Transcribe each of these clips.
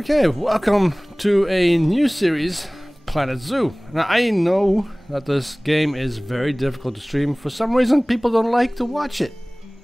Okay, welcome to a new series, Planet Zoo. Now I know that this game is very difficult to stream. For some reason, people don't like to watch it.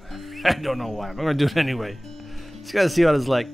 I don't know why. I'm gonna do it anyway. Just gotta see what it's like.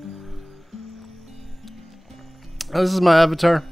Oh, this is my avatar.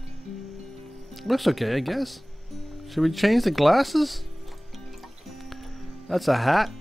Looks okay, I guess. Should we change the glasses? That's a hat.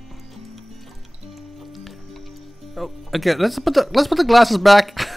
Oh, okay. Let's put the let's put the glasses back.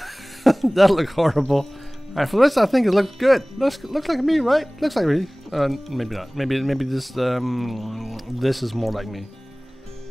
that look horrible. Alright, for this I think it looks good. Looks looks like me, right? Looks like me. Uh, maybe not. Maybe maybe this um this is more like me.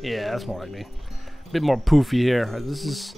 Yeah, that's more like me. A bit more poofy here. This is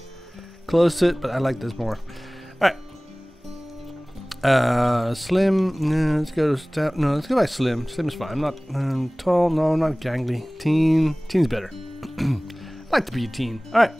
close to it, but I like this more. Alright. Uh, slim. No, let's go to step. No, let's go by slim. Slim is fine. I'm not um, tall. No, not gangly. Teen. Teen's better. I like to be a teen. All right.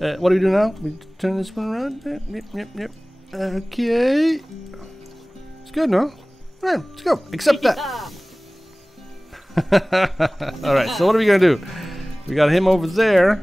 Uh, what do we do now? We turn this one around. Yep, yep, yep. Okay. It's good, no? All right, let's go. Accept that. All right. So what are we gonna do? We got him over there.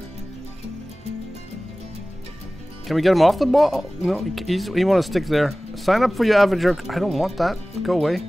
Can we get him off the ball? No, he, he's, he want to stick there. Sign up for your avatar. I don't want that. Go away.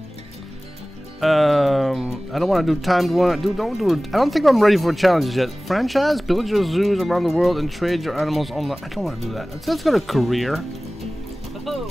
Um, I don't want to do timed one. Do don't do. I don't think I'm ready for challenges yet. Franchise, build your zoos around the world and trade your animals online. I don't want to do that. Let's, let's go to career. So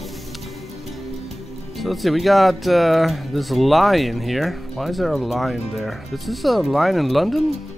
let's see. We got uh, this lion here. Why is there a lion there? This is a lion in London.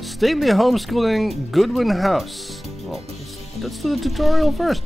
Stately homeschooling Goodwin House. Well, let's, let's do the tutorial first.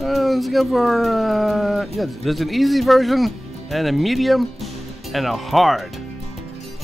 Uh, let's go for uh, yeah. There's an easy version and a medium and a hard.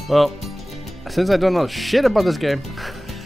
Well, since I don't know shit about this game,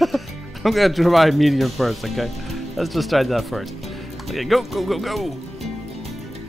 I'm gonna try medium first. Okay, let's just try that first. Okay, go go go go.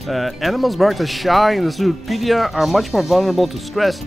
Uh, animals marked as shy in the Zoopedia are much more vulnerable to stress,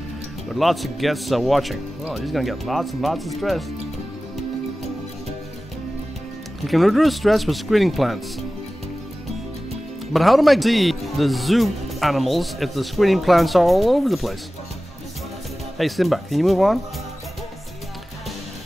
but lots of guests are watching. Well, he's gonna get lots and lots of stress. You can reduce stress with screening plants. But how do I see the zoo animals if the screening plants are all over the place? Hey Simba, can you move on?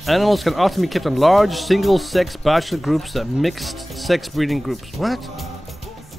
Animals can often be kept in large single-sex bachelor groups that mixed-sex breeding groups. What?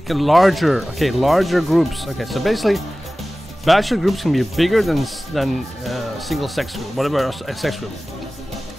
Okay, larger. Okay, larger groups. Okay, so basically, bachelor groups can be bigger than than uh, single-sex group, whatever sex group.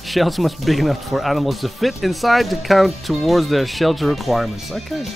Shells must be big enough for animals to fit inside to count towards their shelter requirements. Okay.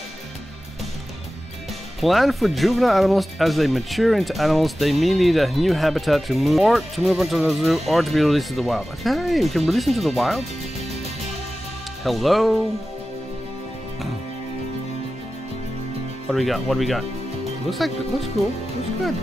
Plan for juvenile animals as they mature into animals. They may need a new habitat to move, or to move into the zoo, or to be released to the wild. Okay, we can release into the wild. Hello. what do we got? What do we got? Looks like looks cool. Looks good.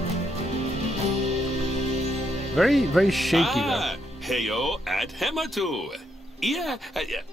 Very, very shaky ah, Heyo at Hematu. Yeah, uh, yeah.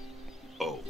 Oh.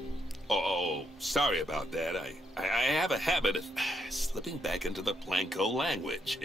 oh, oh, sorry about that. I, I, I have a habit of slipping back into the Planko language.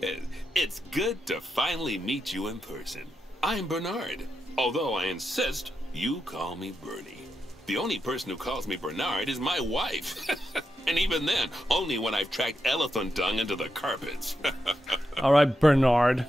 it's good to finally meet you in person. I'm Bernard, although I insist you call me Bernie. The only person who calls me Bernard is my wife. and even then, only when I've tracked elephant dung into the carpets. All right, Bernard.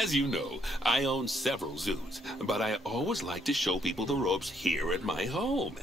As you know, I own several zoos, but I always like to show people the ropes here at my home.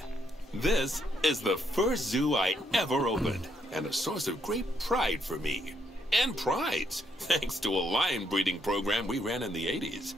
This is the first zoo I ever opened, and a source of great pride for me. And prides, thanks to a lion breeding program we ran in the 80s.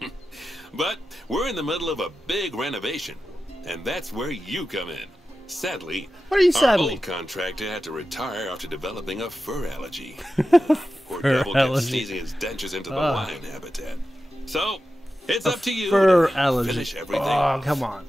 but we're in the middle of a big renovation, and that's where you come in. Sadly, what are you our sadly? old contractor had to retire after developing a fur allergy. Poor devil kept sneezing his dentures into the lion habitat. So, it's A up to you fur to allergy. finish everything. Oh, come on.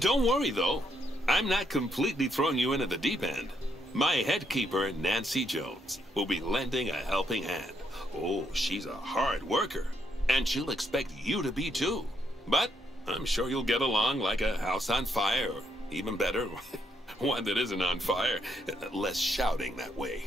Don't worry, though. I'm not completely throwing you into the deep end. My head keeper, Nancy Jones, will be lending a helping hand. Oh, she's a hard worker, and she'll expect you to be too. But I'm sure you'll get along like a house on fire, or even better, one that isn't on fire. Less shouting that way.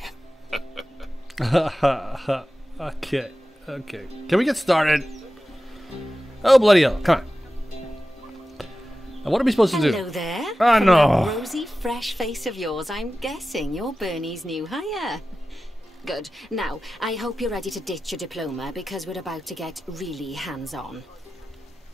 okay, okay. Can we get started? Oh, bloody hell. Come on. Now, what are we supposed to do? Hello do? there. Oh, From no. that rosy, fresh face of yours, I'm guessing you're Bernie's new hire. Good. Now, I hope you're ready to ditch your diploma because we're about to get really hands-on.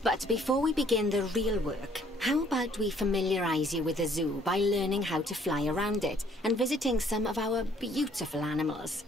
But before we begin the real work, how about we familiarize you with the zoo by learning how to fly around it and visiting some of our beautiful animals?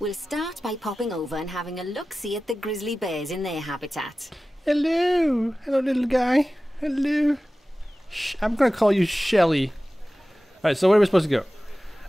We'll start by popping over and having a look-see at the grizzly bears in their habitat. Hello. Hello, little guy. Hello. Sh I'm going to call you Shelly. Alright, so where are we supposed to go?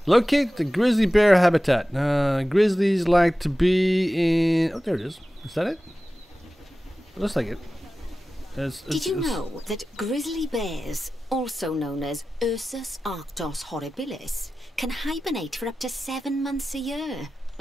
Locate the grizzly bear habitat. Uh, grizzlies like to be in... Oh, there it is. Is that it? it looks like it. It's, Did you know that grizzly bears, also known as Ursus arctos horribilis, can hibernate for up to seven months a year?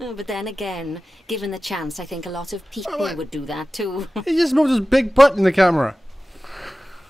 oh, but then again, given the chance, I think a lot of people wait. would do that too. He just moved his big butt in the camera.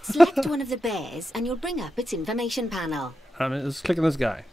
Select one of the bears and you'll bring up its information panel. I mean, let's click on this guy.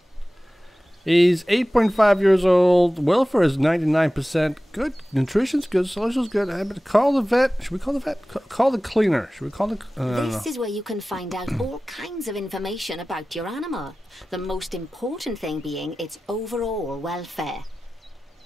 He's 8.5 years old. Welfare is 99%. Good. Nutrition's good. Social's good. I better call the vet. Should we call the vet? Ca- Call the cleaner. Should we call the... Uh, This is where you can find out all kinds of information about your animal. The most important thing being its overall welfare.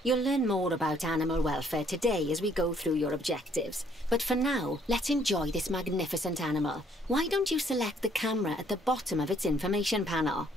You'll learn more about animal welfare today as we go through your objectives. But for now, let's enjoy this magnificent animal. Why don't you select the camera at the bottom of its information panel?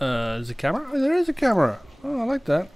Uh, is a camera? Oh, there is a camera. Oh, I like that.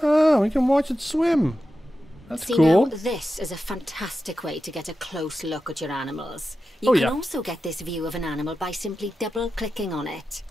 Oh, we can watch it swim. That's See cool. now, this is a fantastic way to get a close look at your animals. You Oh, can yeah. also get this view of an animal by simply double-clicking on it.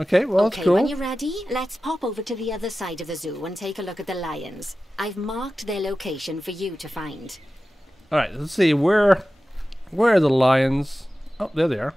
Okay, well, okay, that's cool. when you're ready, let's pop over to the other side of the zoo and take a look at the lions. I've marked their location for you to find. All right, let's see. Where, where are the lions? Oh, there they are.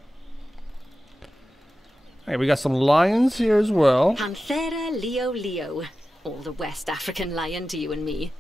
Hey, we got some lions here as well. Panthera leo leo, All the West African lion to you and me.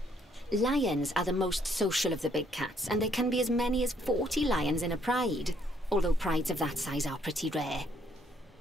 Lions are the most social of the big cats, and there can be as many as 40 lions in a pride, although prides of that size are pretty rare.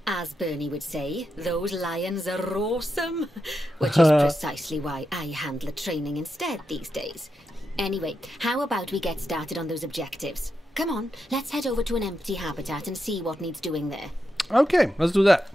As Bernie would say, those lions are awesome, which is precisely why I handle the training instead these days. Anyway, how about we get started on those objectives? Come on, let's head over to an empty habitat and see what needs doing there. Okay, let's do that.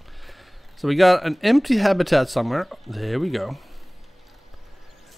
So we got an empty habitat somewhere. There we go.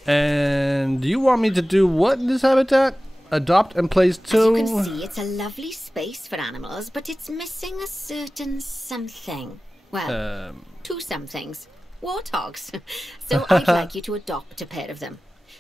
And do you want me to do what in this habitat? Adopt and place As you can see, it's a lovely space for animals, but it's missing a certain something. Well, Um, two somethings. Warthogs. so I'd like you to adopt a pair of them.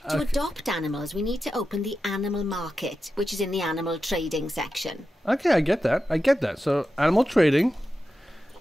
To adopt animals, we need to open the animal market, which is in the animal trading section. okay, I get that. I get that. So animal trading.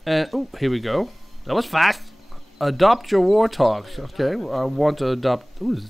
And oh, here we go. That was fast. Adopt your warthogs. Okay, I want to adopt. Ooh,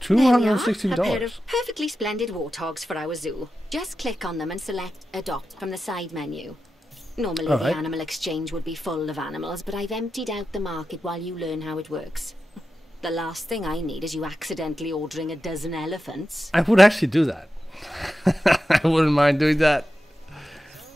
two There we are, a pair dollars. of perfectly splendid warthogs for our zoo. Just click on them and select Adopt from the side menu. Normally All the animal exchange would be full of animals, but I've emptied out the market while you learn how it works. The last thing I need is you accidentally ordering a dozen elephants. I would actually do that. I wouldn't mind doing that.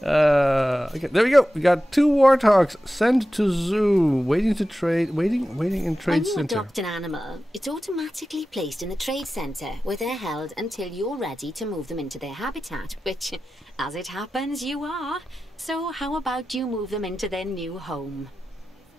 Uh, okay, there we go. We got two warthogs sent to zoo, waiting to trade, waiting, waiting in trade when you center. adopt an animal, it's automatically placed in the trade center, where they're held until you're ready to move them into their habitat, which, as it happens, you are. So how about you move them into their new home?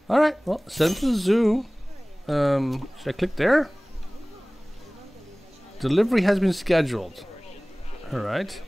All right, well, sent to the zoo. Um, should I click there? Delivery has been scheduled. All right.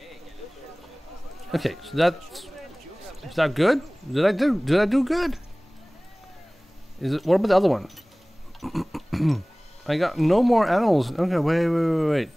Okay, so that's is that good? Did I do? Did I do good? Is it? What about the other one? I got no more animals. Okay, wait, wait, wait, wait.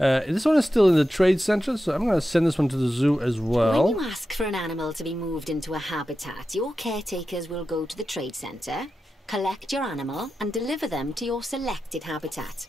Uh, this one is still in the trade center, so I'm gonna send this one to the zoo as well. When you ask for an animal to be moved into a habitat, your caretakers will go to the trade center, collect your animal, and deliver them to your selected habitat.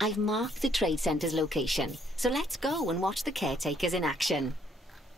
I've marked the trade center's location, so let's go and watch the caretakers in action.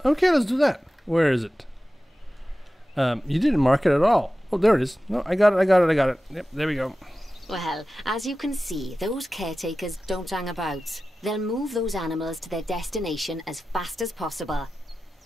Okay, let's do that. Where is it? Um, you didn't mark it at all. Oh, there it is. No, I got it. I got it. I got it. Yep, there we go. Well, as you can see, those caretakers don't hang about. They'll move those animals to their destination as fast as possible.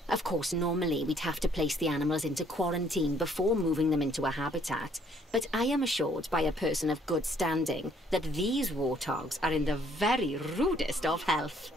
Of course, normally we'd have to place the animals into quarantine before moving them into a habitat, but I am assured by a person of good standing that these warthogs are in the very rudest of health.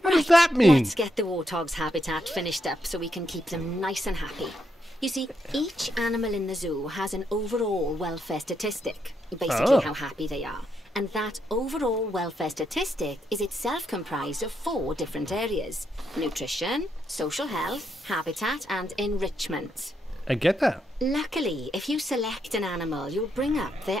What does that mean? Let's get the warthog's habitat finished up so we can keep them nice and happy. You see, each animal in the zoo has an overall welfare statistic, basically Oh. how happy they are. And that overall welfare statistic is itself comprised of four different areas nutrition, social health, habitat, and enrichment. I get that. Luckily, if you select an animal, you'll bring up their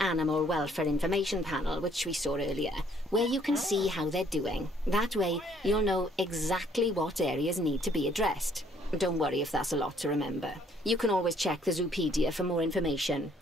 animal welfare information panel, which we saw earlier, where you can see how they're doing. That way, you'll know exactly what areas need to be addressed. Don't worry if that's a lot to remember. You can always check the Zoopedia for more information.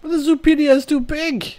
But the Zoopedia is too big.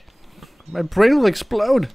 My brain will explode.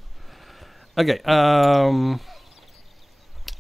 Okay, um...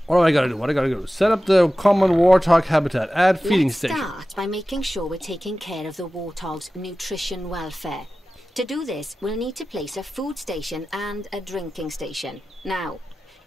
What do I gotta do? What do I gotta do? Set up the common warthog habitat. Add feeding Let's station. start by making sure we're taking care of the warthog's nutrition welfare. To do this, we'll need to place a food station and a drinking station. Now,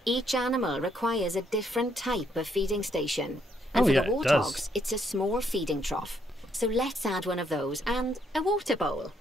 each animal requires a different type of feeding station. And Oh, for yeah, the it does. warthogs, it's a small feeding trough. So let's add one of those and a water bowl.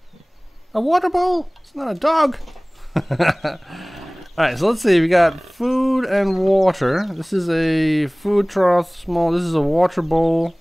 A water bowl? It's not a dog. Alright, so let's see. We got food and water. This is a food trough, small. This is a water bowl.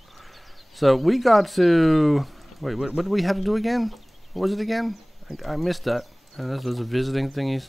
So we got to. Wait, what, what do we have to do again? What was it again? I, I missed that. And this was a visiting thingies.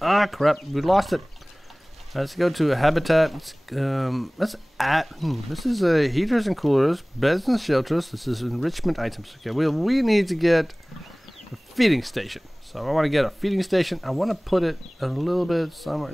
Ah, crap. We lost it. Let's go to habitat. Let's, um, let's add. Hmm, this is a heaters and coolers, beds and shelters. This is enrichment items. Okay, we we need to get feeding station. So I want to get a feeding station. I want to put it a little bit somewhere.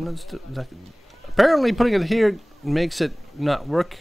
Apparently, putting it here makes it not work.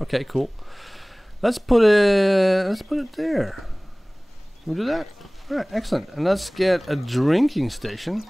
Okay, cool. Let's put it. Let's put it there. Can we do that? All right, excellent. And let's get a drinking station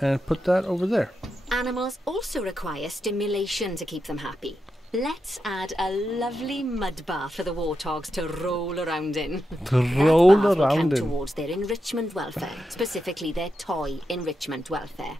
and put that over there. Animals also require stimulation to keep them happy. Let's add a lovely mud bath for the warthogs to roll around in. To roll That bath will around count in. towards their enrichment welfare, specifically their toy enrichment welfare.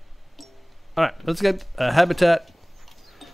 All right, let's get a habitat.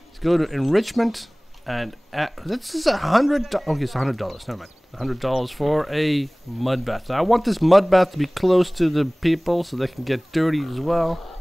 Let's go to enrichment and a this is a hundred. Okay, it's a hundred dollars. Never mind. A hundred dollars for a mud bath. Now, I want this mud bath to be close to the people so they can get dirty as well.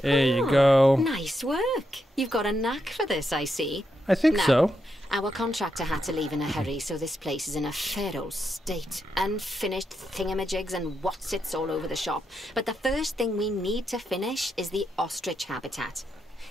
There you Oh, go. Nice work. You've got a knack for this, I see. I think Now, so. Our contractor had to leave in a hurry, so this place is in a fair old state. Unfinished thingamajigs and whatsits all over the shop. But the first thing we need to finish is the ostrich habitat.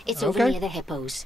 It's over near the hippos.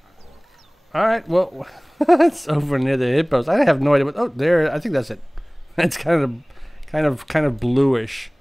All right. Well, it's over near the hippos. I have no idea. What, oh, there. I think that's it. It's kind of, kind of, kind of bluish.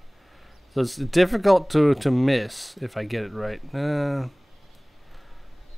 So it's difficult to to miss if I get it right. Uh,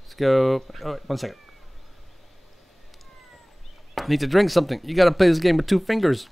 let's go. Oh, wait, one second. I need to drink something. You gotta play this game with two fingers.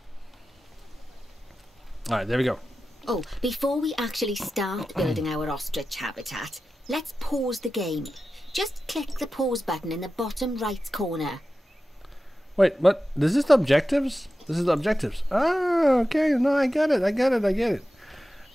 All right, there we go. Oh, before we actually start building our ostrich habitat, let's pause the game. Just click the pause button in the bottom right corner. Wait, what? This is the objectives? This is the objectives. Ah, okay. No, I get it. I get it. I get it.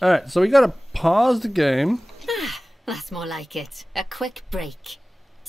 All right, so we gotta pause the game. That's more like it. A quick break.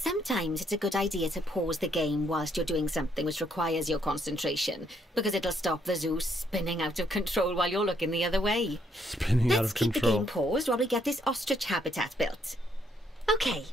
Sometimes it's a good idea to pause the game whilst you're doing something which requires your concentration, because it'll stop the zoo spinning out of control while you're looking the other way. Spinning out Let's of keep the game paused while we get this ostrich habitat built. Okay,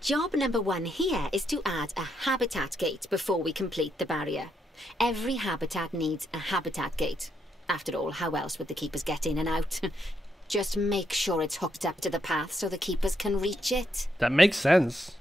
job number one here is to add a habitat gate before we complete the barrier. Every habitat needs a habitat gate. After all, how else would the keepers get in and out? Just make sure it's hooked up to the path so the keepers can reach it. That makes sense.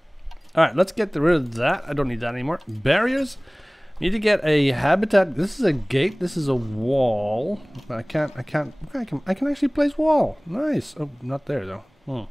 All right, let's get rid of that. I don't need that anymore. Barriers. Need to get a habitat. This is a gate. This is a wall. I can't. I can't. I can. I can actually place wall. Nice. Oh, not there though. Hmm.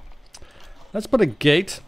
Let's put a gate.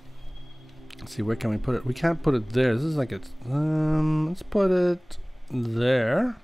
Let's see. Where can we put it? We can't put it there. This is like a. Um. Let's put it there.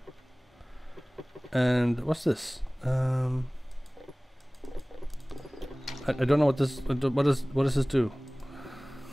And what's this? Um. I, I don't know what this. What does. What does this do?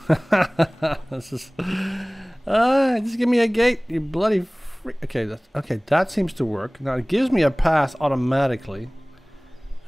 this is. Ah, just give me a gate, you bloody freak. Okay, that okay, that seems to work. Now it gives me a pass automatically.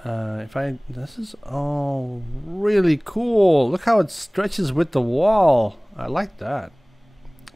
Uh, if I, this is oh really cool. Look how it stretches with the wall. I like that.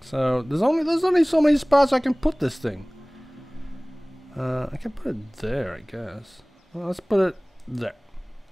So there's only there's only so many spots I can put this thing. Uh, I can put it there, I guess. Well, let's put it there.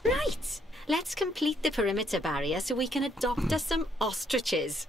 Right, let's complete the perimeter barrier so we can adopt us some ostriches.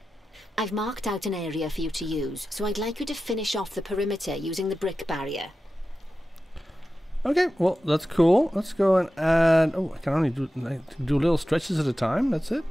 I've marked out an area for you to use, so I'd like you to finish off the perimeter using the brick barrier. Okay, well, that's cool. Let's go and add... Oh, I can only do, do little stretches at a time. That's it.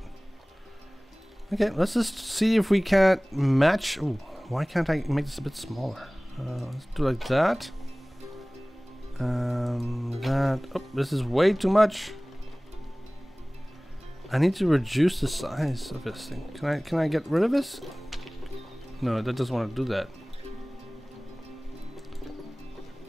Okay, let's just see if we can't match... Oh, why can't I make this a bit smaller? Uh, let's do like that. Um, that... Oh, this is way too much. I need to reduce the size of this thing. Can I can I get rid of this? No, that doesn't want to do that.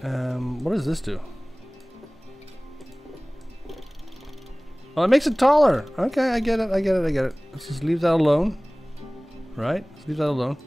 Um, what does this do? Oh, it makes it taller. Okay, I get it. I get it. I get it. Let's just leave that alone. Right? Let's leave that alone.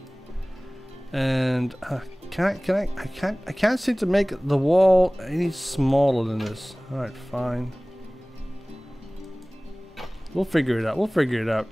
And uh, can I? Can I? I can't. I can't seem to make the wall any smaller than this. All right, fine. We'll figure it out. We'll figure it out.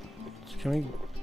Can we?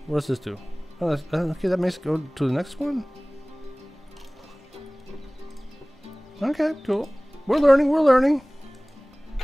What does this do? Oh, uh, okay. That makes it go to the next one. Okay, cool. We're learning. We're learning.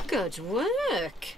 Good work.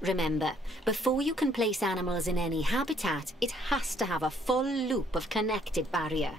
Remember, before you can place animals in any habitat, it has to have a full loop of connected barrier.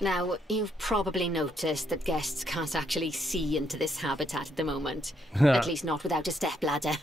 Now, you've probably noticed that guests can't actually see into this habitat at the moment. at least not without a stepladder.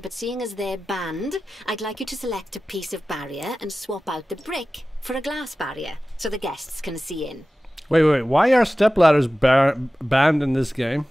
But seeing as they're banned, I'd like you to select a piece of barrier and swap out the brick for a glass barrier, so the guests can see in. Wait, wait, wait. Why are step stepladders banned in this game?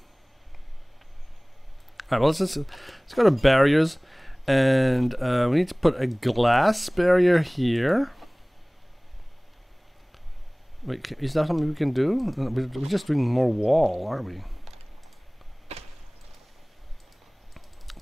Alright, well, let's, just, let's go to barriers. And uh, we need to put a glass barrier here. Wait, is that something we can do? We're just doing more wall, aren't we?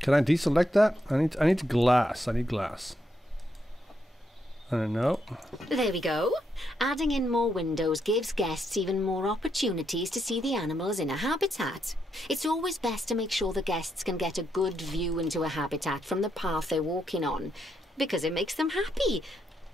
Can I deselect that? I need I need glass. I need glass. Uh, I don't know. There we go. Adding in more windows gives guests even more opportunities to see the animals in a habitat. It's always best to make sure the guests can get a good view into a habitat from the path they're walking on, because it makes them happy,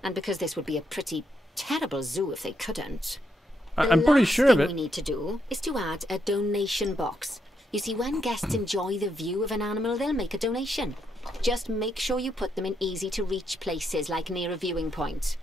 and because this would be a pretty terrible zoo if they couldn't. I I'm pretty sure of it. The last thing we need to do is to add a donation box. You see, when guests enjoy the view of an animal, they'll make a donation. Just make sure you put them in easy-to-reach places, like near a viewing point.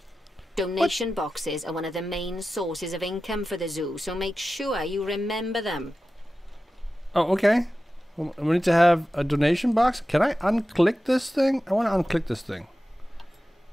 Donation what? boxes are one of the main sources of income for the zoo, so make sure you remember them. Oh, okay. We need to have a donation box. Can I unclick this thing? I want to unclick this thing.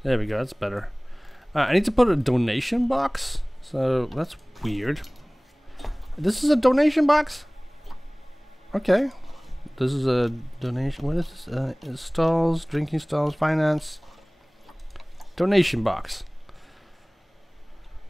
There we go. That's better. Uh, I need to put a donation box. So that's weird. This is a donation box? Okay. This is a donation. What is this? Uh, stalls, drinking stalls, finance. Donation box.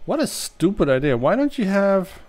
What a stupid idea. Why don't you have...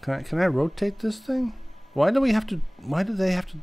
Can I, can I rotate this thing? Why do we have to... Why do they have to...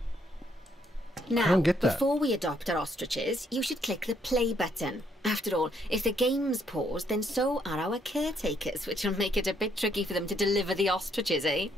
Now, I don't get that. before we adopt our ostriches, you should click the play button. After all, if the game's paused, then so are our caretakers, which will make it a bit tricky for them to deliver the ostriches, eh?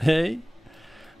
Hey,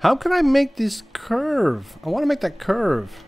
how can I make this curve? I want to make that curve.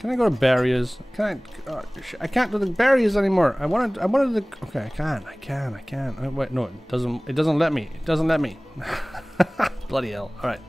Can I go to barriers? Can I? Uh, I can't do the barriers anymore. I wanted. I wanted the. Okay, I can. I can. I can. Oh, wait, no, it doesn't. It doesn't let me. It doesn't let me. Bloody hell! All right.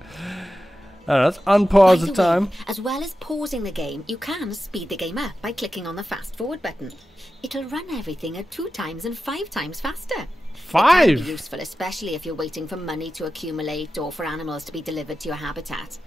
Right, let's unpause the, the time. Way, as well as pausing the game, you can speed the game up by clicking on the fast forward button. It'll run everything at two times and five times faster. Five? It can be useful, especially if you're waiting for money to accumulate or for animals to be delivered to your habitat.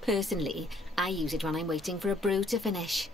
Personally, I use it when I'm waiting for a brew to finish.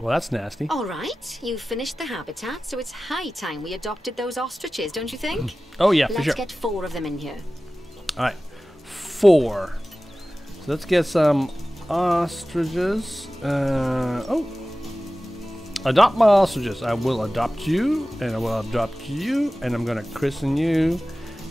Well, that's nasty. All right, you've finished the habitat, so it's high time we adopted those ostriches, don't you think? Mm. oh, yeah, for let's sure. Let's get four of them in here. All right, four. Let's get some ostriches. Uh, oh, adopt my ostriches. I will adopt you, and I will adopt you, and I'm gonna christen you,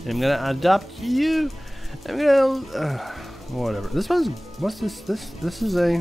and I'm gonna adopt you. I'm gonna uh, whatever. This one's what's this? This this is a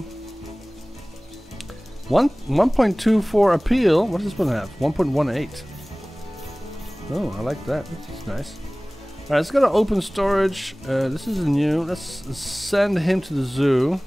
one 1.24 appeal. What does this one have? 1.18. Oh, I like that. That's nice. All right, let's go to open storage. Uh, this is new. Let's send him to the zoo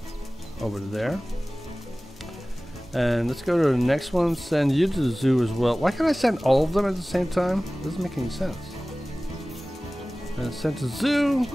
over there. And let's go to the next one. Send you to the zoo as well. Why can't I send all of them at the same time? Doesn't make any sense. And send to zoo.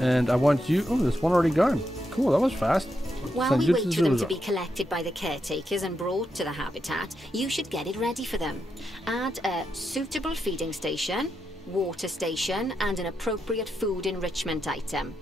And I want you. Oh, there's one already gone. Cool, that was fast. While we wait for them to be collected by the caretakers and brought to the habitat, you should get it ready for them. Add a suitable feeding station, water station, and an appropriate food enrichment item.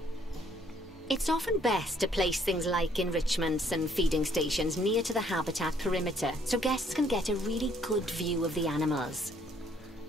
It's often best to place things like enrichments and feeding stations near to the habitat perimeter, so guests can get a really good view of the animals.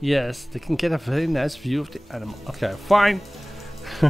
Yes, they can get a very nice view of the animal. Okay, fine.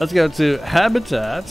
Let's go to habitat.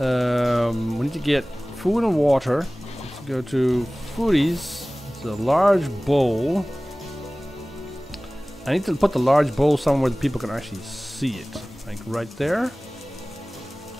Um, we need to get food and water. Let's go to foodies. It's a large bowl. I need to put the large bowl somewhere that people can actually see it. Like right there.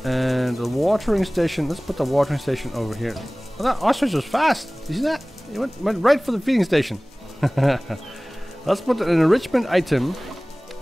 And the watering station. Let's put the watering station over here. Oh, that ostrich was fast. You see that? He went, went right for the feeding station. Let's put an enrichment item.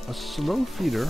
A slow feeder.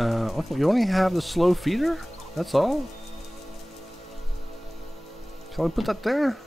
Uh, you only have the slow feeder? That's all? Shall we put that there?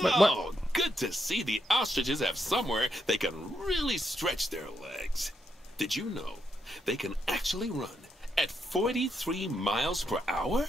But what- Oh, good to see the ostriches have somewhere they can really stretch their legs. Did you know they can actually run at 43 miles per hour?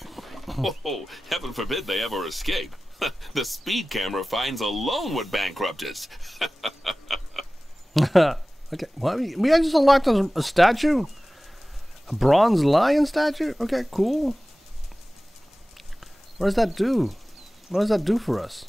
Oh, heaven forbid they ever escape. the speed camera fines alone would bankrupt us. Okay, what? We, just unlocked a, a statue? A bronze lion statue? Okay, cool. What does that do? What does that do for us?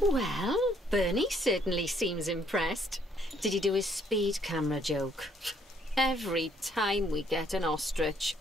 Well, Bernie certainly seems impressed. Did he do his speed camera joke? Every time we get an ostrich.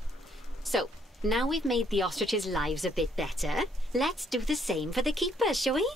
So, now we've made the ostriches' lives a bit better, let's do the same for the keeper, shall we?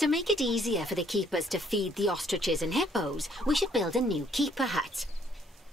To make it easier for the keepers to feed the ostriches and hippos, we should build a new keeper hut.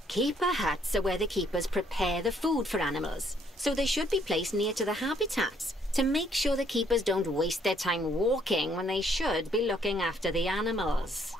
Keeper huts are where the keepers prepare the food for animals, so they should be placed near to the habitats to make sure the keepers don't waste their time walking when they should be looking after the animals.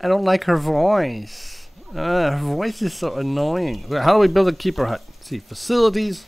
I don't like her voice. Uh, her voice is so annoying. How do we build a keeper hut? Let's see, facilities.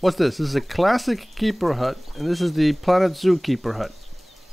What's this? This is a classic keeper hut, and this is the Planet Zoo keeper hut.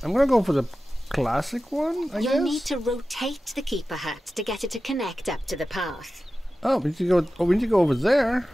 I'm gonna go for the classic one, I You'll guess. need to rotate the keeper hut to get it to connect up to the path. Oh, we need to go. Oh, we need to go over there.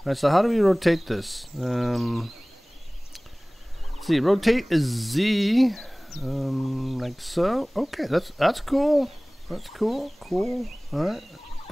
Alright, so how do we rotate this? Um, see, rotate is Z, um, like so. Okay, that's that's cool. That's cool. Cool. All right,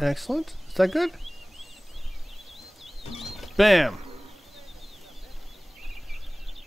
excellent. Is that good? Bam.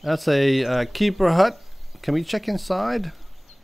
That's a uh, keeper hut. Can we check inside?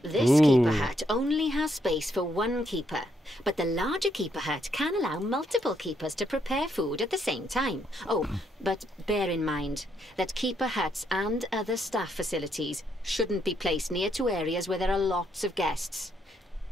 This keeper hut only has space for one keeper, but the larger keeper hut can allow multiple keepers to prepare food at the same time. Oh, but bear in mind that keeper huts and other staff facilities shouldn't be placed near to areas where there are lots of guests.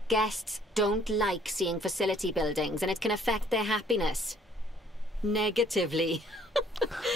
Guests don't like seeing facility buildings and it can affect their happiness. Negatively.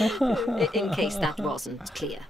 in case that wasn't clear.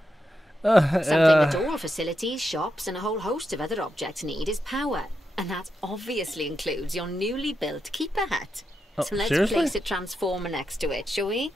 Uh, Something uh. that all facilities, shops, and a whole host of other objects need is power. And that obviously includes your newly built keeper hut. Oh, so let's seriously? place a transformer next to it, shall we?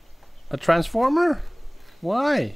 A transformer? Why?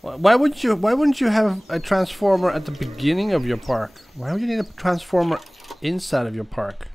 Why why would you? Why wouldn't you have a transformer at the beginning of your park? Why would you need a transformer inside of your park?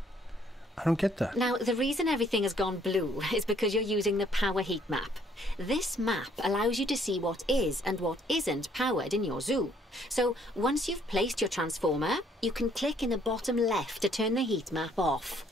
I don't get that. Now, the reason everything has gone blue is because you're using the power heat map. This map allows you to see what is and what isn't powered in your zoo. So, once you've placed your transformer, you can click in the bottom left to turn the heat map off.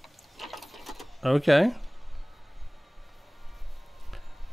Okay.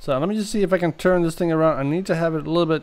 So let me just see if I can turn this thing around. I need to have it a little bit.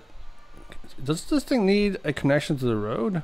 Does this thing need a connection to the road?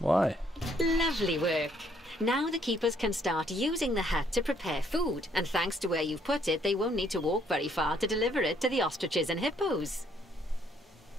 Why? Lovely work. Now the keepers can start using the hut to prepare food, and thanks to where you've put it, they won't need to walk very far to deliver it to the ostriches and hippos.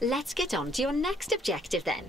Let's get on to your next objective then.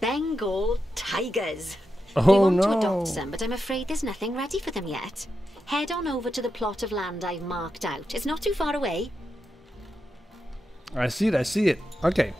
Bengal tigers. Oh, we want to adopt some, but I'm afraid there's nothing ready for them yet. Head on over to the plot of land I've marked out. It's not too far away. I see it. I see it. Okay.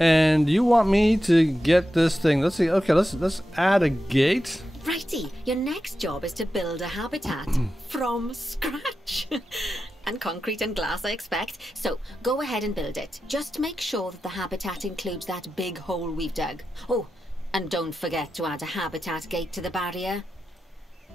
And you want me to get this thing? Let's see. Okay, let's let's add a gate. Righty, your next job is to build a habitat hmm. from scratch. and concrete and glass, I expect. So go ahead and build it. Just make sure that the habitat includes that big hole we've dug. Oh, And don't forget to add a habitat gate to the barrier.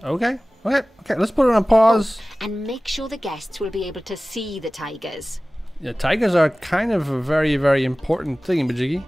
Okay. Okay. Okay. Let's put it on pause. Oh, And make sure the guests will be able to see the tigers. Yeah, tigers are kind of a very, very important thing, Majiggy.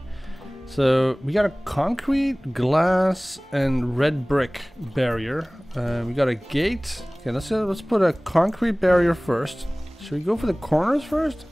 So we got a concrete, glass, and red brick barrier. Uh, we got a gate. Okay, let's uh, let's put a concrete barrier first. Should we go for the corners first?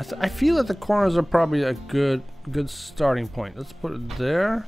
I, I feel that the corners are probably a good good starting point. Let's put it there.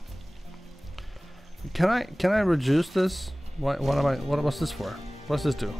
Can I can I reduce this? What what am I what what's this for? What's this do?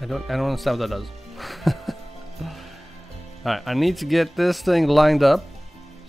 I don't I don't understand what that does. Alright, I need to get this thing lined up.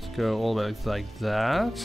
Let's go all the way like that.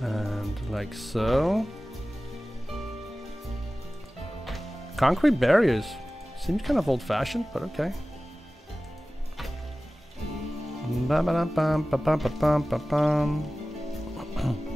And like so. Concrete barriers. Seems kind of old fashioned, but okay.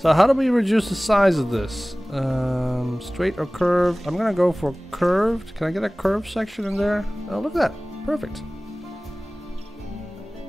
So how do we reduce the size of this? Um, straight or curved? I'm gonna go for curved. Can I get a curved section in there? Oh, look at that. Perfect.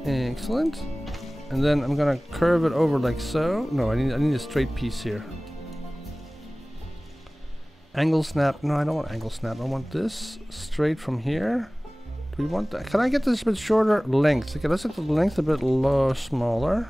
Excellent. And then I'm gonna curve it over like so. No, I need I need a straight piece here. Angle snap. No, I don't want angle snap. I want this straight from here. Do we want that? Can I get this a bit shorter? Length. Okay, let's get the length a bit low, smaller.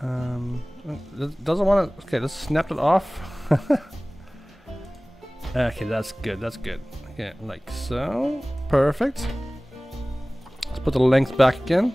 Um, doesn't want to. Okay, let's snap it off. okay, that's good. That's good. Okay, like so. Perfect. Let's put the length back again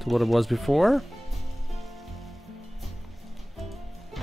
to what it was before.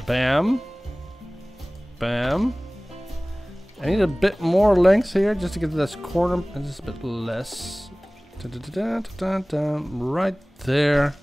Bam. Bam. I need a bit more length here just to get to this corner just a bit less. Right there.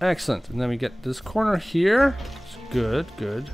Excellent. And then we get this corner here. It's good, good.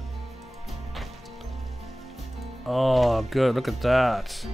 Oh, good. Look at that.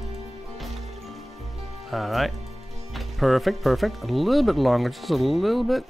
Alright. Perfect, perfect. A little bit longer, just a little bit.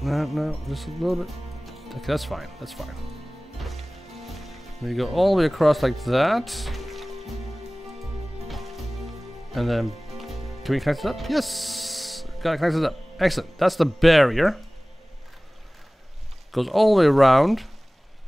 No, no, just a little bit. Okay, that's fine. That's fine. We go all the way across like that. And then, can we connect it up? Yes! Got to cross it up. Excellent. That's the barrier. Goes all the way around.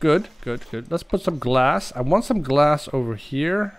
Good, good, good. Let's put some glass. I want some glass over here.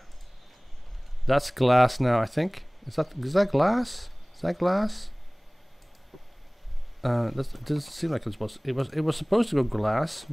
That's glass now, I think. Is that is that glass? Is that glass? Uh, that doesn't seem like it was supposed. To, it was it was supposed to go glass.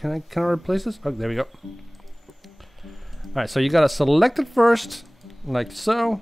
Can I can I replace this? Oh, there we go. All right, so you gotta select it first, like so,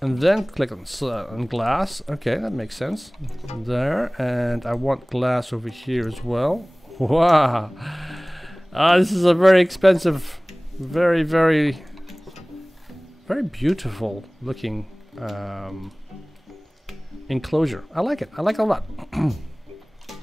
and then click on, uh, on glass. Okay, that makes sense. There, and I want glass over here as well. Wow. Ah, this is a very expensive, very, very, very beautiful looking um, enclosure. I like it. I like it a lot.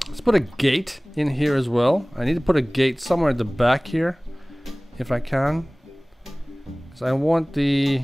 Let's put a gate in here as well. I need to put a gate somewhere at the back here, if I can. Because I want the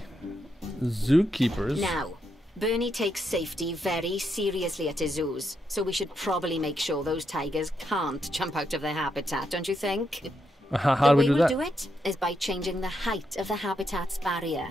zookeepers. Now, Bernie takes safety very seriously at his zoos, so we should probably make sure those tigers can't jump out of their habitat, don't you think? Uh, how the do we way do we'll that? do it is by changing the height of the habitat's barrier.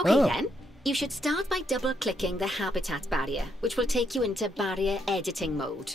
Okay Oh. then, you should start by double-clicking the habitat barrier, which will take you into barrier editing mode.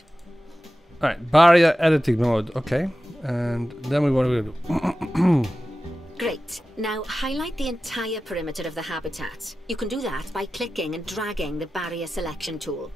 Alright, barrier editing mode. Okay. And then we want to do. Great. Now highlight the entire perimeter of the habitat. You can do that by clicking and dragging the barrier selection tool.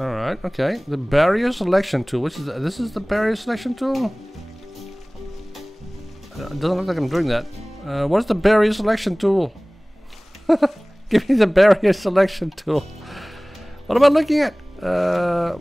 Alright, okay. The barrier selection tool. Which is the, this is the barrier selection tool? It doesn't look like I'm doing that. Uh, what's the barrier selection tool? Give me the barrier selection tool. What am I looking at? Uh,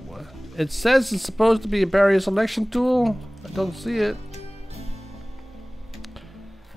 it says it's supposed to be a barrier selection tool. I don't see it.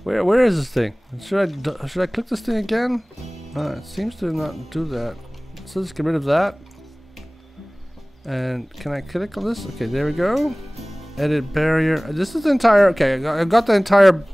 Where where is this thing? Should I should I click this thing again? Uh, it seems to not do that. So let's get rid of that. And can I click on this? Okay, there we go. Edit barrier. Uh, This is the entire. Okay, I got, got the entire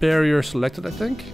barrier selected. I think.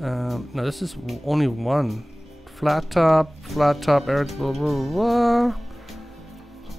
Um, no, this is only one. Flat top, flat top, blah, blah, blah.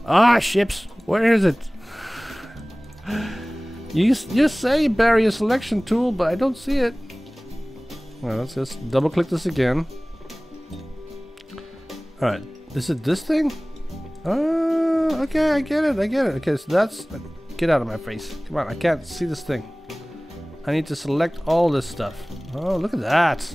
Ah, ships. Where is it? You you say barrier selection tool, but I don't see it. Well, let's just double click this again. Alright, is it this thing? Uh, okay, I get it, I get it. Okay, so that's... Get out of my face. Come on, I can't see this thing. I need to select all this stuff. Oh, look at that.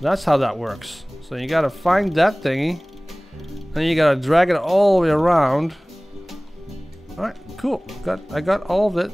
That's how that works. So you gotta find that thingy. Then you gotta drag it all the way around. Alright, cool. Got I got all of it.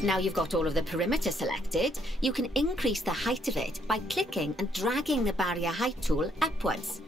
Now you've got all of the perimeter selected, you can increase the height of it by clicking and dragging the barrier height tool upwards.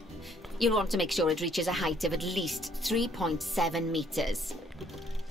You'll want to make sure it reaches a height of at least 3.7 meters.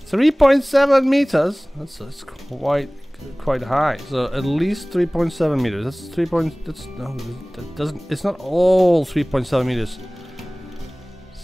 3.7 meters? That's, that's quite quite high. So at least 3.7 meters. That's 3. Point, that's no, that doesn't. It's not all 3.7 meters.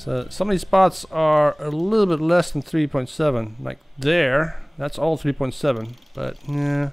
So some of these spots are a little bit less than 3.7. Like there, that's all 3.7. But yeah,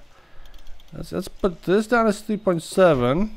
let's let's put this down as 3.7.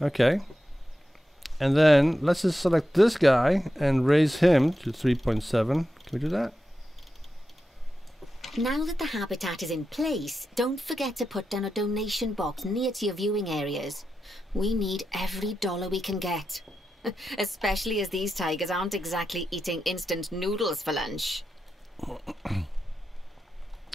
Okay. And then let's just select this guy and raise him to 3.7. Can we do that? Now that the habitat is in place, don't forget to put down a donation box near to your viewing areas. We need every dollar we can get. Especially as these tigers aren't exactly eating instant noodles for lunch.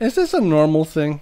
Is this a normal thing?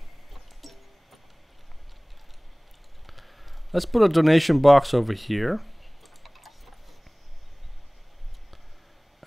Let's put a donation box over here.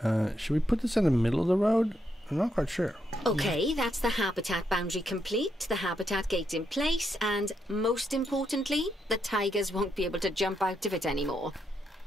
Uh, should we put this in the middle of the road? I'm not quite sure. Okay, that's the habitat boundary complete, the habitat gate in place, and most importantly, the tigers won't be able to jump out of it anymore.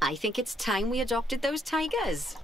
I think it's time we adopted those tigers.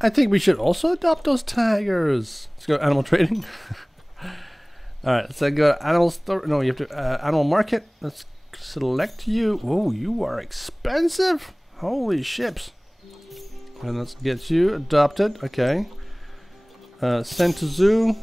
I think we should also adopt those tigers. Let's go animal trading. Alright, let's uh, go animal store. No, you have to uh, animal market. Let's select you. Oh, you are expensive. Holy ships. And let's get you adopted. Okay. Uh, sent to zoo.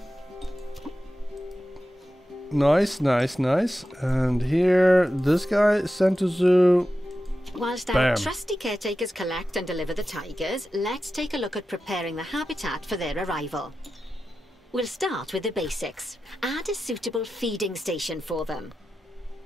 Nice, nice, nice. And here, this guy sent to zoo. Whilst Bam. our trusty caretakers collect and deliver the tigers, let's take a look at preparing the habitat for their arrival. We'll start with the basics. Add a suitable feeding station for them.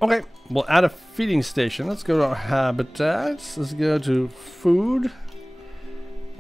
Okay, we'll add a feeding station. Let's go to our habitats. Let's go to food.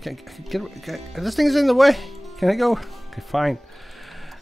Can, can, can, can, this thing is in the way. Can I go? Okay, fine.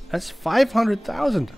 That's 500,000.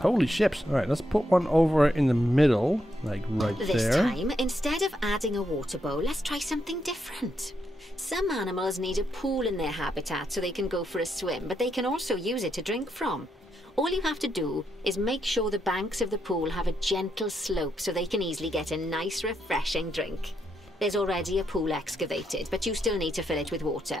Holy ships. Alright, let's put one over in the middle. Like right This there. time, instead of adding a water bowl, let's try something different. Some animals need a pool in their habitat so they can go for a swim, but they can also use it to drink from. All you have to do is make sure the banks of the pool have a gentle slope so they can easily get a nice, refreshing drink. There's already a pool excavated, but you still need to fill it with water.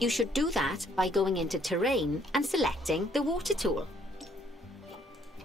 You should do that by going into terrain and selecting the water tool.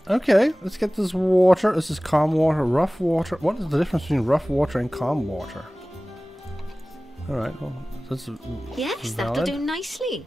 Okay, let's get this water. This is calm water, rough water. What is the difference between rough water and calm water? Alright, well, that's Yes, valid. that'll do nicely.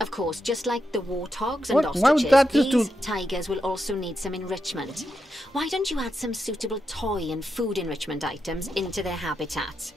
Of course, just like the warthogs and What? ostriches, that these do- tigers will also need some enrichment. Why don't you add some suitable toy and food enrichment items into their habitat?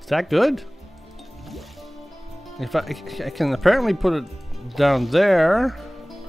Is that good? If I, I can apparently put it down there,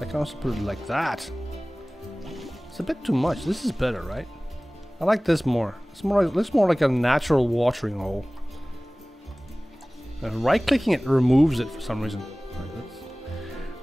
I can also put it like that. It's a bit too much. This is better, right? I like this more. It's more like looks more like a natural watering hole. Uh, and right clicking it removes it for some reason.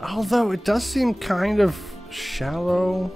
Although it does seem kind of shallow.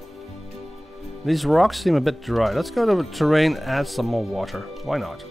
These rocks seem a bit dry. Let's go to terrain, add some more water. Why not?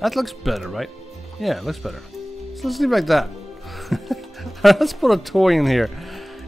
That looks better, right? Yeah, it looks better. So let's leave it like that. let's put a toy in here.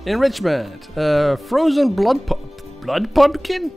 Enrichment. Uh, frozen blood pu blood pumpkin.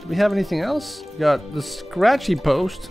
Do we have anything else? Got the scratchy post.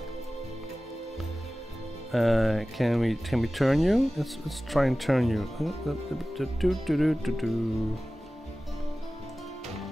Uh, can we can we turn you? Let's let's try and turn you.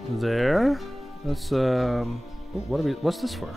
There. Let's um. What are we? What's this for?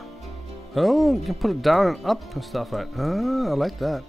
Oh, you can put it down and up and stuff like Ah, I like that.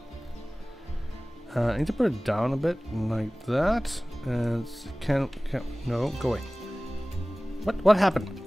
Uh, I need to put it down a bit, like that. And can, can, no, go away. What, what happened?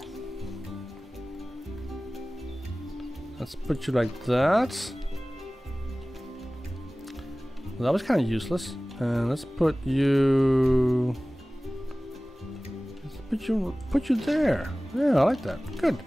Let's put you like that. Well, that was kind of useless. And let's put you... Let's put you put you there. Yeah, I like that. Good.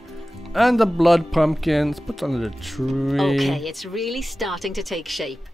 And the blood pumpkins. Put under the tree. Okay, it's really starting to take shape.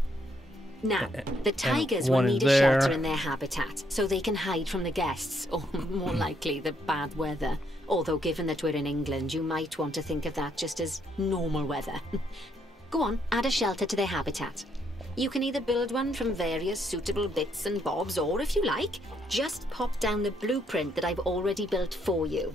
Now, the tigers will need a there. shelter in their habitat, so they can hide from the guests, or more hmm. likely, the bad weather. Although, given that we're in England, you might want to think of that just as normal weather. Go on, add a shelter to their habitat. You can either build one from various suitable bits and bobs, or if you like, just pop down the blueprint that I've already built for you.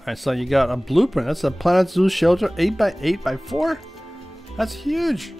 Alright, so you got a blueprint. That's a Planet Zoo shelter, 8 by 8 by 4 That's huge.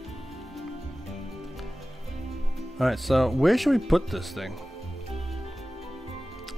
Alright, so where should we put this thing?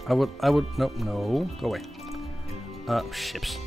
I would, I would, nope, no, go away. Uh, ships.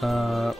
Uh,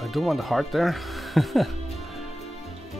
I don't want the heart there.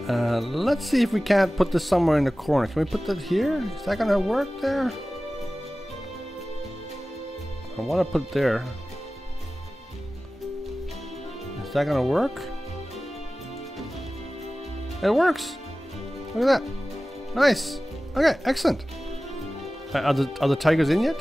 uh, let's see if we can't put this somewhere in the corner. Can we put that here? Is that gonna work there? I want to put there. Is that gonna work? It works. Look at that. Nice. Okay, excellent. Uh, are the are the tigers in yet?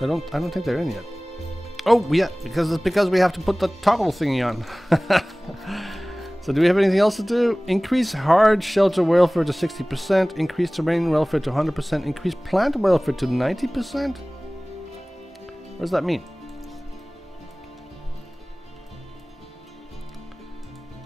I don't I don't think they're in yet. Oh yeah, because it's because we have to put the toggle thingy on. so do we have anything else to do? Increase hard shelter welfare to 60%, increase terrain welfare to 100%, increase plant welfare to 90%? What does that mean?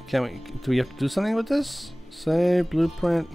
Can we? Do we have to do something with this? Save blueprint.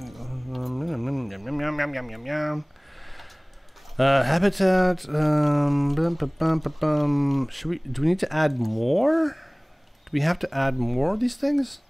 Uh, habitat. Um, bum, bum, bum. Should we? Do we need to add more? Do we have to add more of these things?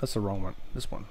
That's the wrong one. This one.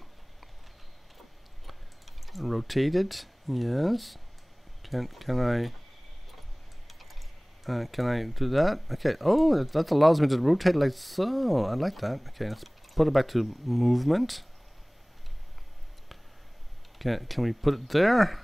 Rotated. Yes. Can can I? Uh, can I do that? Okay. Oh, that, that allows me to rotate like so. I like that. Okay, let's put it back to movement. Can can we put it there?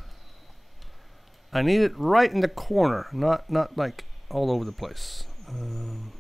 I need it right in the corner, not not like all over the place. Um,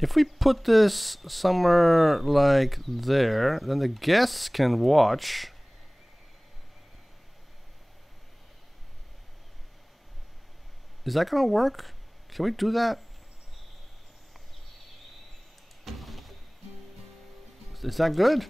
if we put this somewhere like there, then the guests can watch. Is that gonna work? Can we do that? Is that good?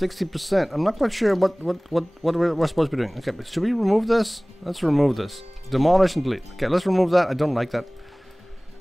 60%. I'm not quite sure what, what, what, what we're, supposed to be doing. Okay, but should we remove this? Let's remove this. Demolish and delete. Okay, let's remove that. I don't like that.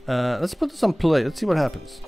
Uh, let's put this on play. Let's see what happens.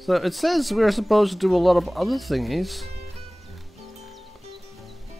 So it says we're supposed to do a lot of other thingies.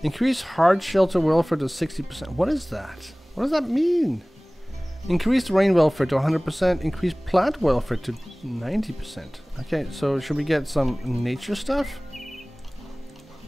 Increase hard shelter welfare to 60%. What is that? What does that mean? Increase rain welfare to 100%. Increase plant welfare to 90%. Okay, so should we get some nature stuff?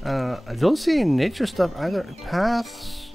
Uh, I don't see nature stuff either. Paths.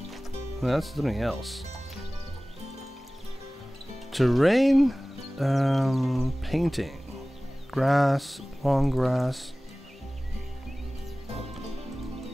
No, that's something else. Terrain. Um, painting. Grass. Long grass.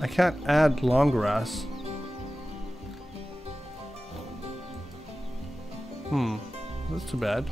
I can't add long grass. Hmm, that's too bad.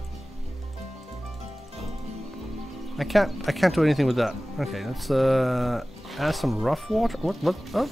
I can't. I can't do anything with that. Okay, let's uh, add some rough water. What? What? Oh,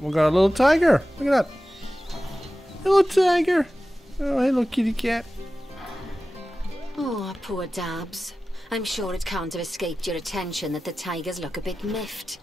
we got a little tiger. Look at that. Hello, tiger. Oh, hello, kitty cat. Oh, poor Dabs. I'm sure it can't have escaped your attention that the tigers look a bit miffed.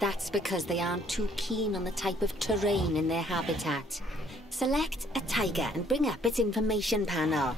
That's because they aren't too keen on the type of terrain in their habitat. Select a tiger and bring up its information panel.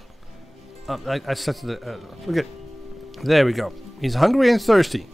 Uh, I, I set the. Uh, look at. There we go. He's hungry and thirsty.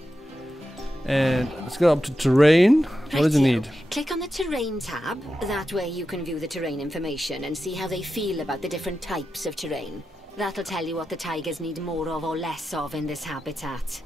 And let's go up to terrain. What does he need? Click on the terrain tab. That way you can view the terrain information and see how they feel about the different types of terrain. That'll tell you what the tigers need more of or less of in this habitat.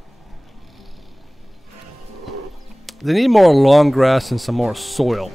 They need more long grass and some more soil.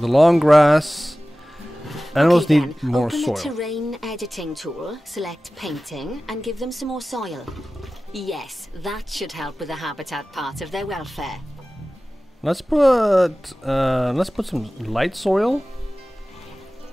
The long grass. Animals Okay, need then, more open soil. the terrain editing tool, select painting, and give them some more soil. Yes, that should help with the habitat part of their welfare. Let's put uh, let's put some light soil.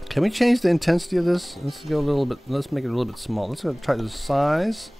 Can we change the intensity of this? Let's go a little bit. Let's make it a little bit small. Let's go try the size.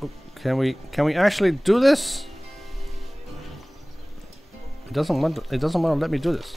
Oh, can we? Can we actually do this? It doesn't want. To, it doesn't want to let me do this.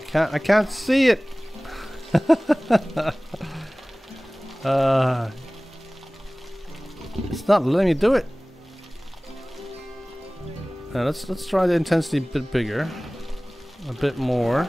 I can't. I can't see it. uh, it's not letting me do it. Now let's let's try the intensity a bit bigger, a bit more.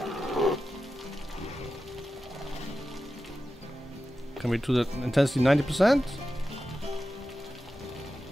Can we do the intensity 90%?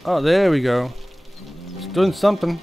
Oh, there we go. It's doing something.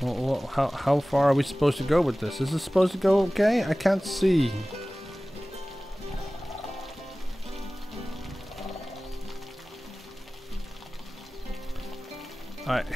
Well, well, how, how far are we supposed to go with this? Is this supposed to go okay? I can't see. Alright.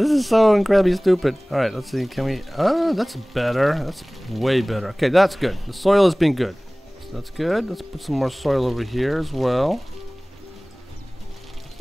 This is so incredibly stupid. Alright, let's see. Can we... Oh, that's better. That's way better. Okay, that's good. The soil has been good. So that's good. Let's put some more soil over here as well.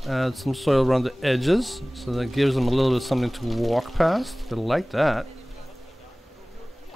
Add some soil around the edges. So that gives them a little bit something to walk past. They like that.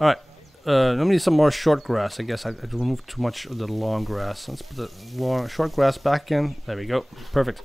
Alright. Uh, let me need some more short grass. I guess I, I removed too much of the long grass. Let's put the long, short grass back in. There we go. Perfect.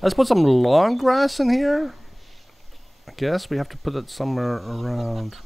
Let's put some long grass in here. I guess we have to put it somewhere around.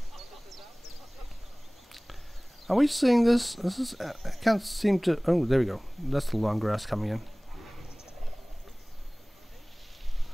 Are we seeing this? This is. I can't seem to. Oh, there we go. That's the long grass coming in.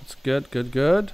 That's good. Good. Good.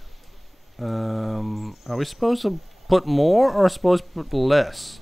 Um, are we supposed to put more or supposed to put less?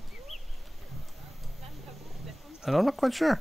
And I'm not quite sure.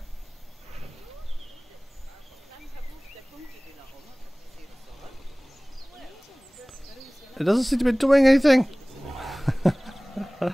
It doesn't seem to be doing anything. Am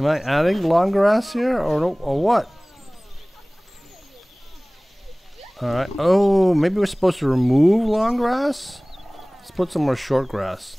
I adding long grass here or, or what? Alright. Oh, maybe we're supposed to remove long grass? Let's put some more short grass.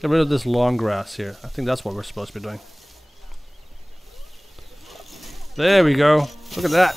Get rid of this long grass here. I think that's what we're supposed to be doing. There we go. Look at that.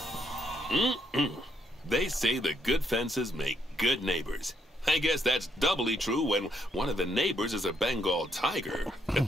they say the good fences make good neighbors. I guess that's doubly true when one of the neighbors is a Bengal tiger.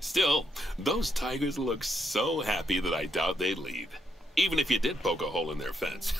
Still, those tigers look so happy that I doubt they'd leave. Even if you did poke a hole in their fence.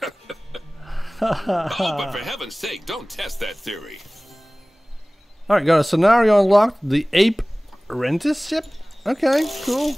oh, but for heaven's sake, don't test that theory. Alright, got a scenario unlocked. The ape apprenticeship? Okay, cool.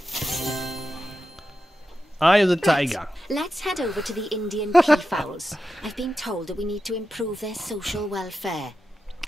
Eye of the tiger. Right. Let's head over to the Indian peafowls. I've been told that we need to improve their social welfare.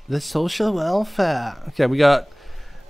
The social welfare. Okay, we got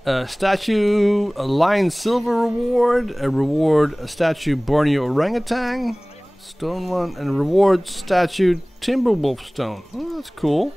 a statue, a lion silver reward, a reward, a statue Borneo orangutan, stone one, and a reward statue Timberwolf stone. Oh, that's cool.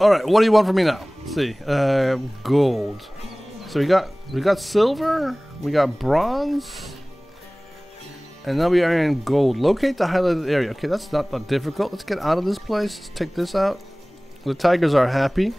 All right, what do you want from me now? Let's see, uh, gold. So we got we got silver. We got bronze. And now we are in gold. Locate the highlighted area. Okay, that's not that difficult. Let's get out of this place. Let's take this out. The tigers are happy.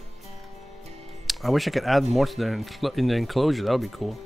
I wish I could add more to their in the enclosure. That would be cool.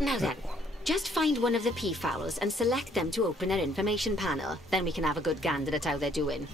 Now then, just find one of the peafowls and select them to open their information panel. Then we can have a good gander at how they're doing.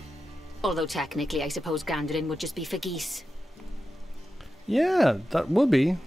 Although technically, I suppose gandering would just be for geese. Yeah, that would be.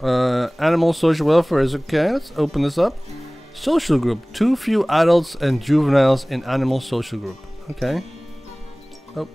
Uh, animal social welfare is okay. Let's open this up. Social group. Too few adults and juveniles in animal social group. Okay. Oh.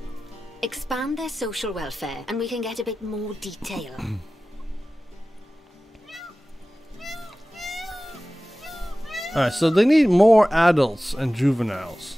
Expand their social welfare and we can get a bit more detail. Alright, so they need more adults and juveniles.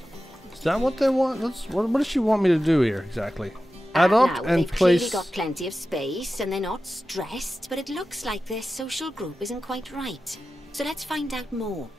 Is that what they want? Let's, what, what does she want me to do here exactly? Add up now, and they've place. Clearly got plenty of space, and they're not stressed. But it looks like their social group isn't quite right. So let's find out more.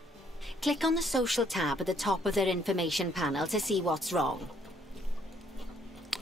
Click on the social tab at the top of their information panel to see what's wrong.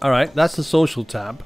All right, that's the social tab.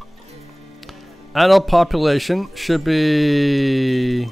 Adult population should be.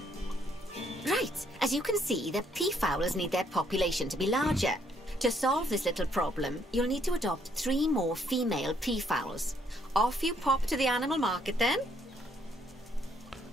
Right. As you can see, the peafowlers need their population to be larger. To solve this little problem, you'll need to adopt three more female peafowls. Off you pop to the animal market then.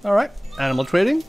Alright, animal trading.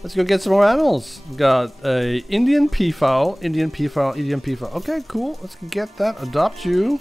Let's go get some more animals. Got a Indian peafowl, Indian peafowl, Indian peafowl. Okay, cool. Let's get that. Adopt you,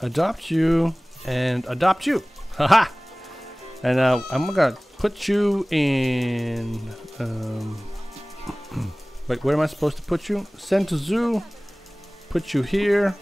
adopt you, and adopt you. Haha. and uh, I'm gonna put you in. Um, wait, where am I supposed to put you? Send to zoo. Put you here.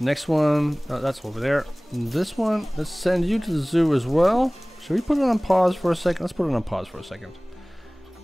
Next one, uh, that's over there. And this one, let's send you to the zoo as well. Should we put it on pause for a second? Let's put it on pause for a second.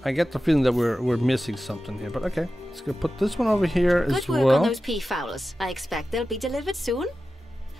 I get the feeling that we're we're missing something here, but okay. Let's go put this one over here Good as work on those peafowls. I expect they'll be delivered soon.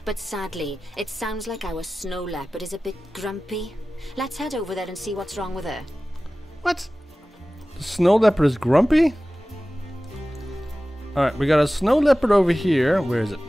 But sadly, it sounds like our snow leopard is a bit grumpy. Let's head over there and see what's wrong with her. What? The snow leopard is grumpy? Alright, we got a snow leopard over here. Where is it?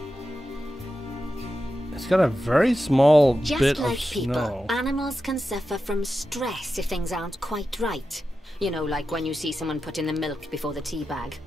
It's got a very small Just bit like of people, snow. animals can suffer from stress if things aren't quite right. You know, like when you see someone put in the milk before the tea bag.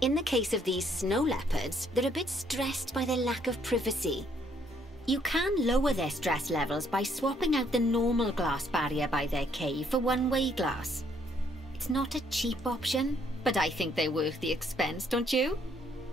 In the case of these snow leopards, they're a bit stressed by their lack of privacy. You can lower their stress levels by swapping out the normal glass barrier by their cave for one-way glass. It's not a cheap option, but I think they're worth the expense, don't you?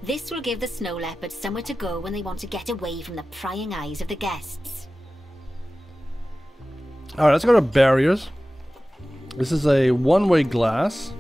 This will give the snow leopards somewhere to go when they want to get away from the prying eyes of the guests. Alright, let's go to barriers. This is a one-way glass.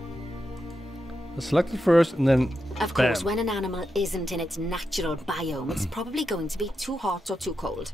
Let's select it first and then Of course, when an animal isn't in its natural biome, it's probably going to be too hot or too cold.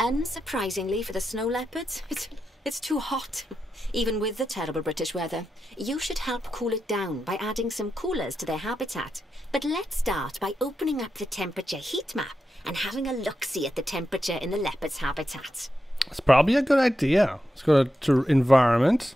Unsurprisingly for the snow leopards, it's, it's too hot. Even with the terrible British weather. You should help cool it down by adding some coolers to their habitat. But let's start by opening up the temperature heat map and having a look-see at the temperature in the leopard's habitat. It's probably a good idea. Let's go to, environment.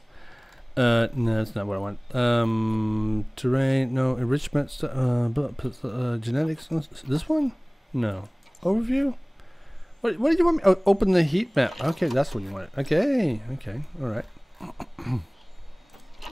Uh, no, that's not what I want. Um, terrain, no enrichment, uh, blah, uh, genetics. This one? No. Overview. What? What did you want me? Oh, open the heat map. Okay, that's what you want. Okay, okay, all right.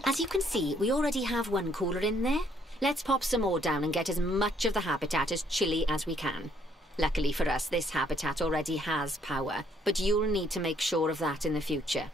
As you can see, we already have one cooler in there. Let's pop some more down and get as much of the habitat as chilly as we can. Luckily for us, this habitat already has power, but you'll need to make sure of that in the future.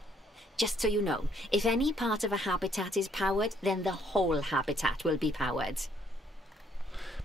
Just so you know, if any part of a habitat is powered, then the whole habitat will be powered.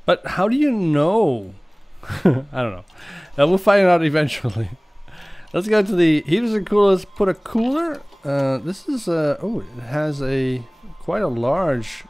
But how do you know? I don't know. Uh, we'll find out eventually. Let's go to the heaters and coolers. Put a cooler. Uh, this is uh, oh, it has a quite a large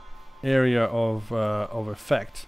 area of uh, of effect.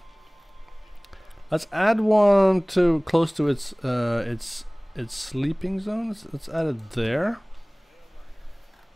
Let's add one to close to its uh, its its sleeping zone. Let's add it there.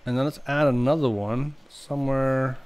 And then let's add another one somewhere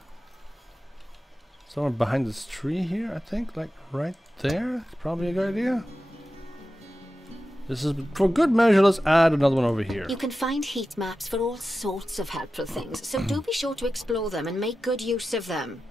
somewhere behind this tree here, I think, like right there. It's probably a good idea. This is for good measure. Let's add another one over here. You can find heat maps for all sorts of helpful things, so do be sure to explore them and make good use of them.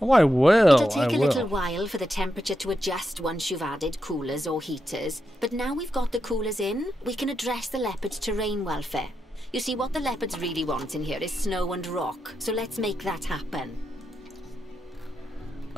Oh, I will. It'll take I a will. little while for the temperature to adjust once you've added coolers or heaters, but now we've got the coolers in, we can address the leopard's terrain welfare. You see, what the leopards really want in here is snow and rock, so let's make that happen.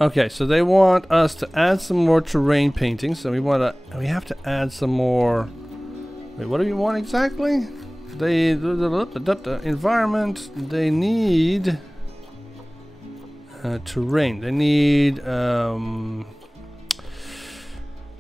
Okay, so they want us to add some more terrain painting. So we want to. We have to add some more. Wait, what do we want exactly? They the, the, the, the environment. They need uh, terrain. They need. Um,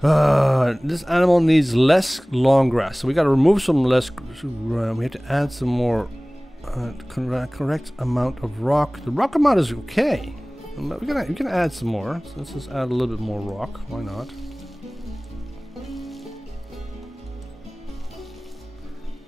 uh, this animal needs less long grass, so we got to remove some less. Uh, we have to add some more uh, correct, amount of rock. The rock amount is okay. We're gonna we can add some more. So let's just add a little bit more rock. Why not?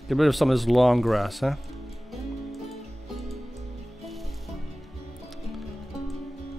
Get rid of some of this long grass, huh?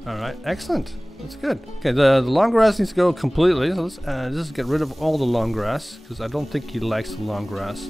Alright, excellent. That's good. Okay, the, the long grass needs to go completely. So let's uh, just get rid of all the long grass. Because I don't think he likes the long grass.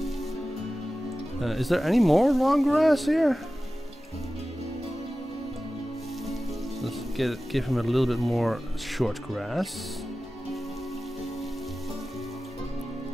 Uh, is there any more long grass here? Let's get give him a little bit more short grass.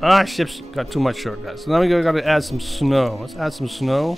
Ah, ships got too much short grass. So now we got to add some snow. Let's add some snow.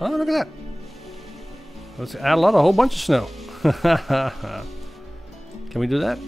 Oh, look at that. Let's add a lot, a whole bunch of snow. Can we do that?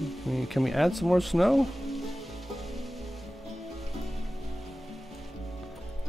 Can we- add some more snow?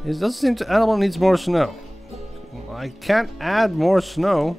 It doesn't seem to animal needs more snow. I can't add more snow.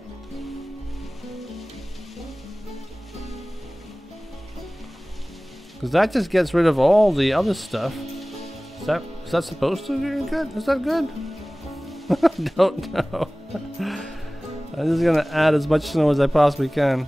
Because that just gets rid of all the other stuff. Is that is that supposed to be good? Is that good? I don't know. I'm just gonna add as much snow as I possibly can.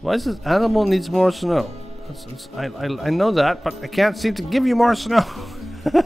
Why is this animal needs more snow? I, I, I know that, but I can't seem to give you more snow.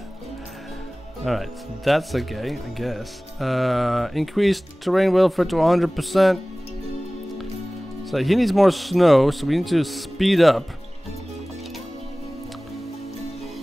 Alright, so that's okay, I guess. Uh, increased terrain welfare to 100%. So he needs more snow, so we need to speed up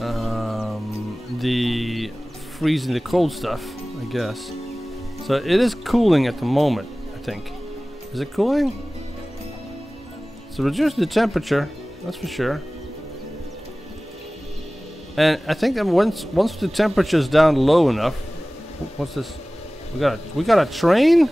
um, the freezing the cold stuff, I guess. So it is cooling at the moment, I think. Is it cooling? So reduce the temperature, that's for sure. And I think that once once the temperature is down low enough, what's this? We got a we got a train.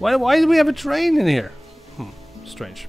Why why do we have a train in here? Hmm, strange.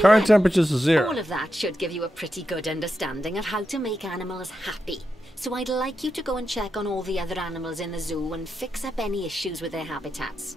Current temperature is zero. All of that should give you a pretty good understanding of how to make animals happy. So I'd like you to go and check on all the other animals in the zoo and fix up any issues with their habitats.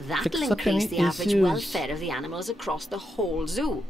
That'll increase the average welfare of the animals across the whole zoo.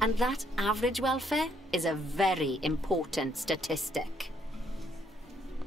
And that average welfare is a very important statistic.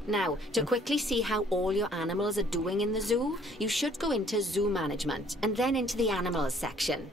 Now, to quickly see how all your animals are doing in the zoo, you should go into zoo management and then into the animals section.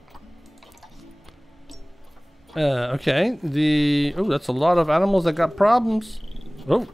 Uh, okay. The oh, that's a lot of animals that got problems. Oh,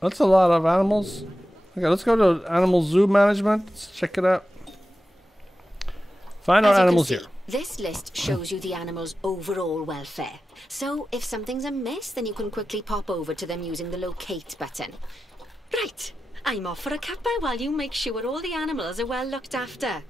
that's a lot of animals. Okay, let's go to animal zoo management. Let's check it out. Find our As can animals see, here. This list shows you the animal's overall welfare. So if something's amiss, then you can quickly pop over to them using the locate button. Right, I'm off for a cuppa while you make sure all the animals are well looked after.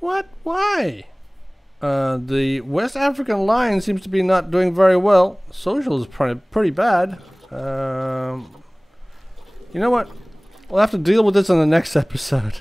What? Why? Uh, the West African lion seems to be not doing very well. Social is pretty pretty bad. Um, you know what? We'll have to deal with this in the next episode.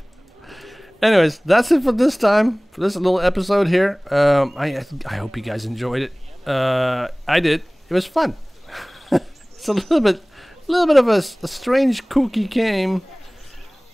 Anyways, that's it for this time for this little episode here. Um, I I hope you guys enjoyed it. Uh, I did. It was fun. it's a little bit, a little bit of a strange, kooky game.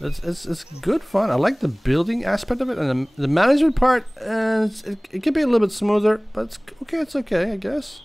It's, it's, it's good fun. I like the building aspect of it, and the, the management part. Uh, it, it can be a little bit smoother, but it's okay. It's okay, I guess.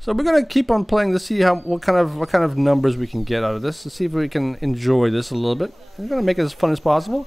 So we're gonna keep on playing to see how what kind of what kind of numbers we can get out of this. To see if we can enjoy this a little bit. We're gonna make it as fun as possible.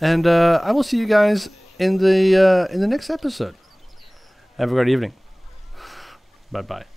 And uh, I will see you guys in the uh, in the next episode. Have a great evening. Bye bye.